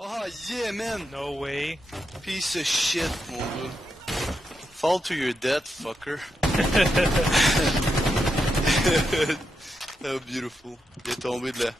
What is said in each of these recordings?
Oh yeah, man! No way. Piece of shit, mon. Fall to your death, fucker. oh, beautiful. Il est tombé de là.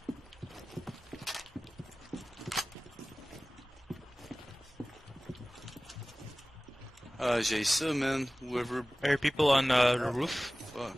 Ah, j'ai ça, man. Whoever. Are people on uh, the roof? Fuck.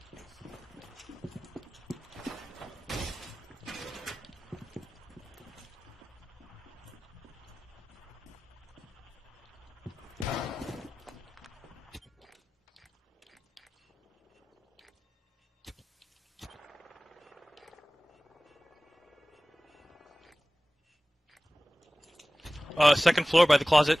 Uh, second floor by the closet.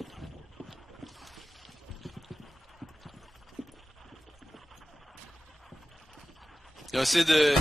Ils ont essayé de.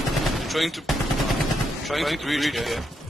trying to. trying, to breach, yeah.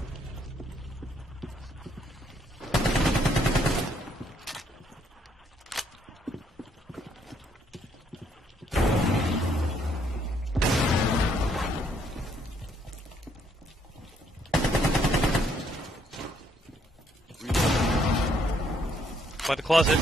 By the closet.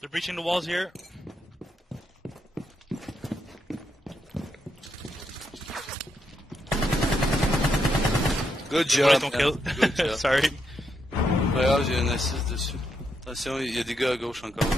They're breaching the walls here. Good job. don't kill. Good job. Sorry. Regarde, j'ai un assist dessus. Attention, il y a des gars à gauche encore.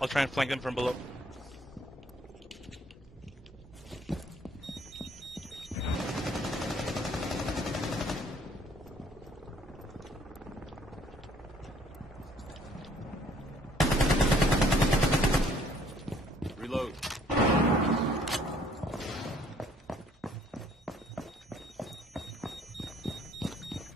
I'll try and flank them from below.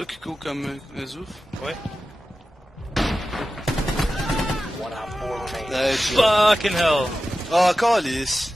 C'est toi qui cours comme euh, un ouf? Ouais. One on four remaining. Nice job. Fucking hell. Ah, calice!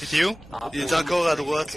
It's you? Op Il est four encore à droite.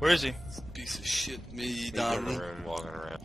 Where is he? Piece of shit, mais il est He's dans in le the room. room walking around.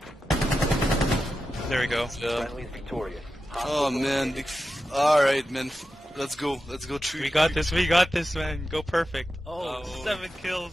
There we go. Job. friendly is victorious. Oh man, big f- alright man, F- let's go, let's go three. We got this, we got this, man. Go perfect. Oh. Oh, seven kills.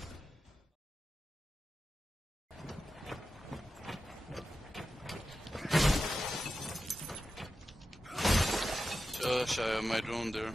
Josh, I have my drone there.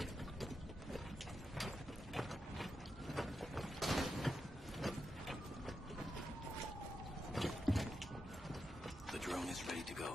The drone is ready to go.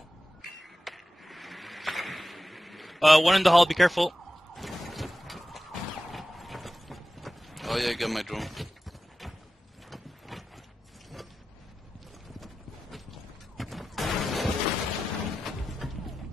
Uh, one in the hall, be careful. Oh yeah, I got my drone.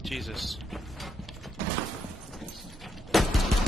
Jesus.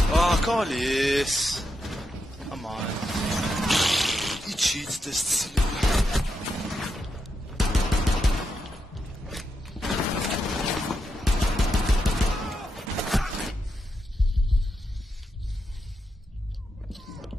Oh, calice! Come on. He cheats ce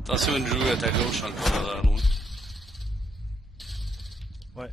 style. Attention, une joue à ta gauche encore dans loin. What?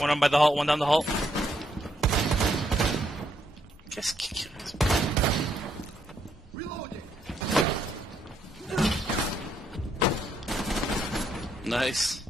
One on by the hall, one down the hall. Qu'est-ce qui crise? Nice.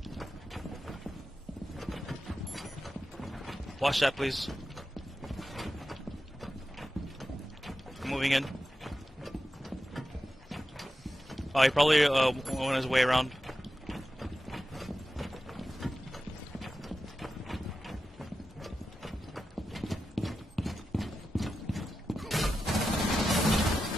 Watch that, please. Moving in. Oh, he probably uh, went his way around.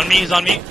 On me, he's on me.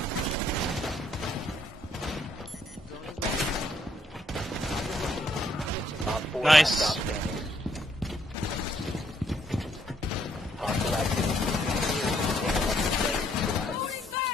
Nice.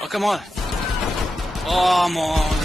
Oh, come on. Oh, come on.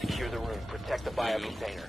Secure the room. Protect the bio container.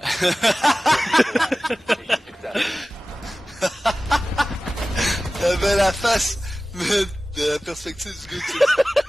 T'avais la face mais de la perspective du gars.